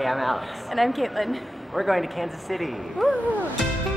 Hey, I'm Alex. And I'm Caitlin. We're going to Kansas City. Woo!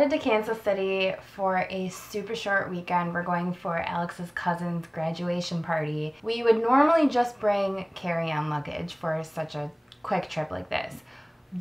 Headed to Kansas City for a super short weekend. We're going for Alex's cousin's graduation party. We would normally just bring carry-on luggage for such a quick trip like this.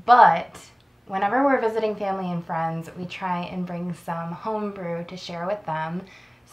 But whenever we're visiting family and friends, we try and bring some homebrew to share with them.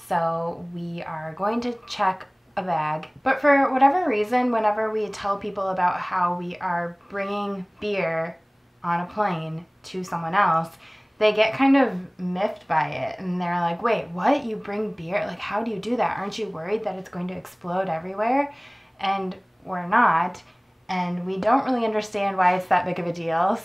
So we are going to check a bag. But for whatever reason, whenever we tell people about how we are bringing beer on a plane to someone else, they get kind of miffed by it and they're like, wait, what? You bring beer? Like, how do you do that? Aren't you worried that it's going to explode everywhere? And we're not. And we don't really understand why it's that big of a deal.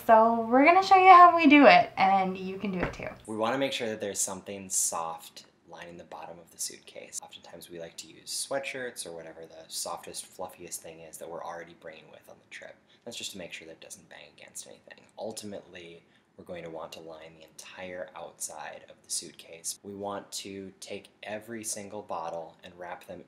So we're going to show you how we do it, and you can do it too. We want to make sure that there's something soft lining the bottom of the suitcase. Oftentimes we like to use sweatshirts or whatever the softest, fluffiest thing is that we're already bringing with on the trip. That's just to make sure that it doesn't bang against anything. Ultimately, we're going to want to line the entire outside of the suitcase. We want to take every single bottle and wrap them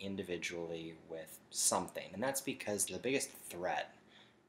individually with something. And that's because the biggest threat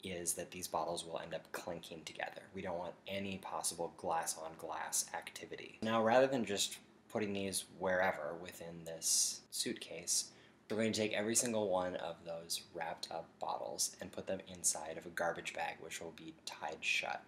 is that these bottles will end up clinking together. We don't want any possible glass on glass activity. Now, rather than just putting these wherever within this suitcase, we're going to take every single one of those wrapped up bottles and put them inside of a garbage bag, which will be tied shut.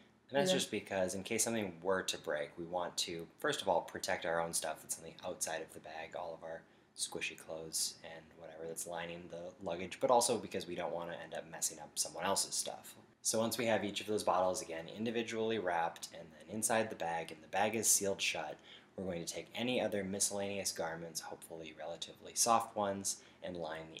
And that's Yeah. just because, in case something were to break, we want to, first of all, protect our own stuff that's on the outside of the bag, all of our squishy clothes and whatever that's lining the luggage, but also because we don't want to end up messing up someone else's stuff. So once we have each of those bottles again individually wrapped and then inside the bag, and the bag is sealed shut, we're going to take any other miscellaneous garments, hopefully relatively soft ones, and line the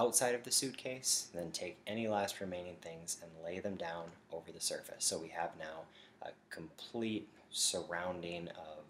outside of the suitcase, then take any last remaining things and lay them down over the surface. So we have now a complete surrounding of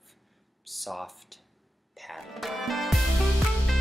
soft padding.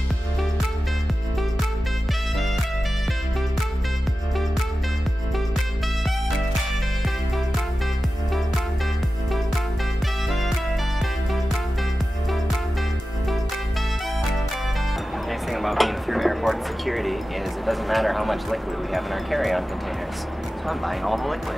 Security is it doesn't matter how much liquid we have in our carry-on containers. So I'm buying all the liquid.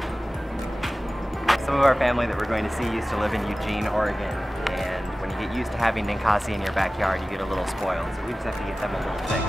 Some of our family that we're going to see used to live in Eugene, Oregon, and when you get used to having Ninkasi in your backyard, you get a little spoiled. So we just have to get them a little fix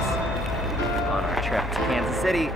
on our trip to Kansas City.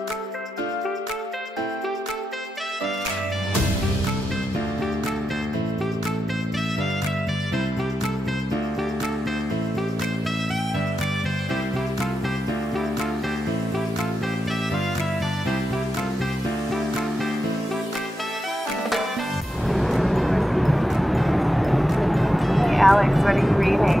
Reading?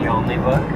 The only book.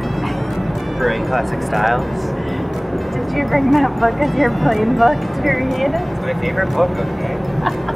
Brewing Classic Styles. Did you bring that book as your plane book to read? It's my favorite book, okay?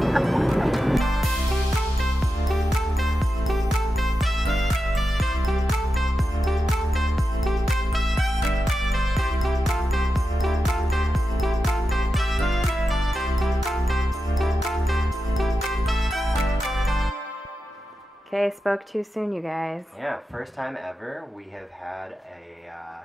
Spoke too soon, you guys. Yeah, first time ever we have had a. Uh,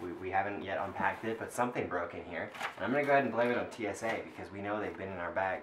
we, we haven't yet unpacked it, but something broke in here. And I'm going to go ahead and blame it on TSA because we know they've been in our bag.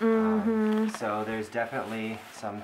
Um, so there's definitely some.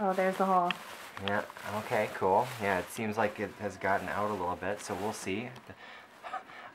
Oh, there's the hole. Yeah, okay, cool. Yeah, it seems like it has gotten out a little bit, so we'll see. The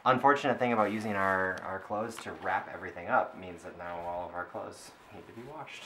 unfortunate thing about using our, our clothes to wrap everything up means that now all of our clothes need to be washed.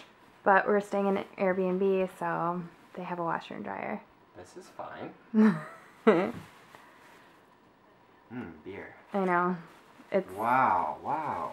But we're staying in an Airbnb, so they have a washer and dryer. This is fine. Mmm, beer. I know. It's Wow, wow.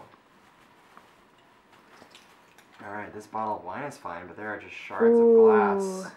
Alright, this bottle of wine is fine, but there are just shards of glass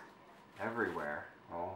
everywhere. Oh.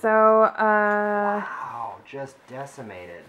so uh Wow, just decimated.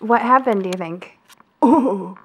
what happened, do you think? Ooh.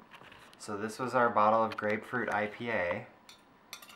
So this was our bottle of grapefruit IPA,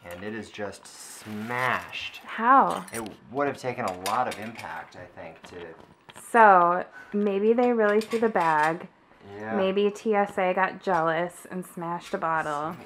and it is just smashed. How? It would have taken a lot of impact, I think, to. So maybe they really threw the bag. Yeah. Maybe TSA got jealous and smashed a bottle.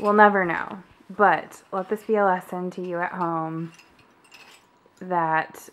We'll never know. But let this be a lesson to you at home that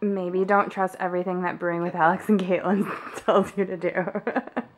maybe don't trust everything that Brewing with Alex and Caitlin tells you to do.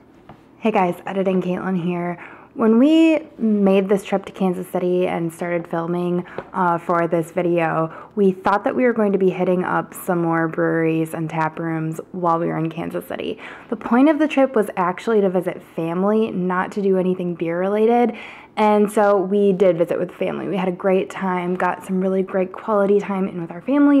hey guys, editing Caitlin here. When we made this trip to Kansas City and started filming uh, for this video, we thought that we were going to be hitting up some more breweries and tap rooms while we were in Kansas City. The point of the trip was actually to visit family, not to do anything beer related. And so we did visit with family. We had a great time, got some really great quality time in with our family,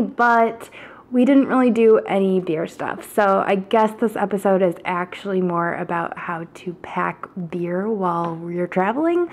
but we didn't really do any beer stuff. So I guess this episode is actually more about how to pack beer while we're traveling.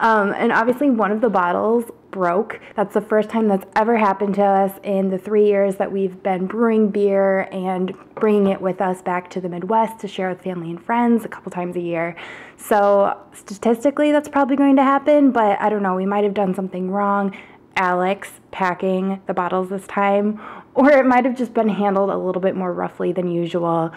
Um, and obviously, one of the bottles broke. That's the first time that's ever happened to us in the three years that we've been brewing beer and bringing it with us back to the Midwest to share with family and friends a couple times a year. So, statistically, that's probably going to happen, but I don't know. We might have done something wrong. Alex packing the bottles this time, or it might have just been handled a little bit more roughly than usual,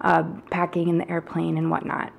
uh, packing in the airplane and whatnot.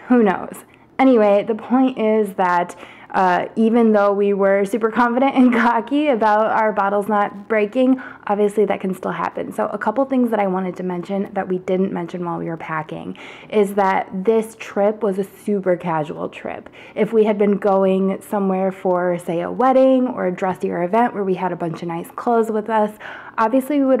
Who knows? Anyway, the point is that uh, even though we were super confident and cocky about our bottles not breaking, obviously that can still happen. So, a couple things that I wanted to mention that we didn't mention while we were packing is that this trip was a super casual trip. If we had been going somewhere for, say, a wedding or a dressier event where we had a bunch of nice clothes with us, obviously we would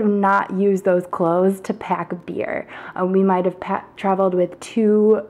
have not used those clothes to pack beer. Uh, we might have pa- traveled with two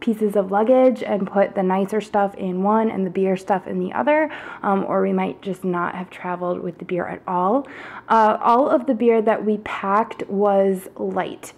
pieces of luggage and put the nicer stuff in one and the beer stuff in the other, um, or we might just not have traveled with the beer at all. Uh, all of the beer that we packed was light.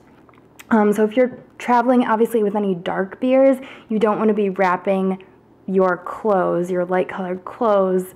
Um, so if you're traveling, obviously, with any dark beers, you don't want to be wrapping your clothes, your light colored clothes,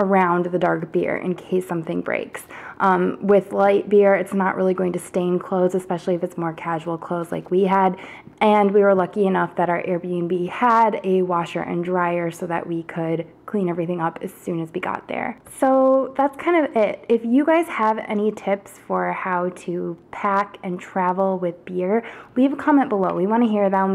around the dark beer in case something breaks. Um, with light beer, it's not really going to stain clothes, especially if it's more casual clothes like we had. And we were lucky enough that our Airbnb had a washer and dryer so that we could clean everything up as soon as we got there. So that's kind of it. If you guys have any tips for how to pack and travel with beer, leave a comment below. We want to hear them.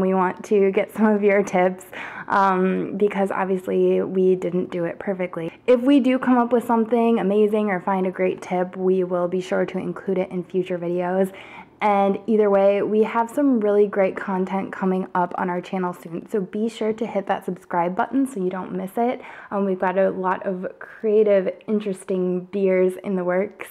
We want to get some of your tips um, because obviously we didn't do it perfectly. If we do come up with something amazing or find a great tip, we will be sure to include it in future videos. And either way, we have some really great content coming up on our channel soon. So be sure to hit that subscribe button so you don't miss it. Um, we've got a lot of creative, interesting beers in the works.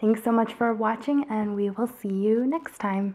Thanks so much for watching, and we will see you next time.